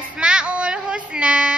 Asmaul husna.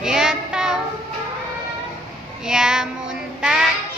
Ya tahu. Ya muntah.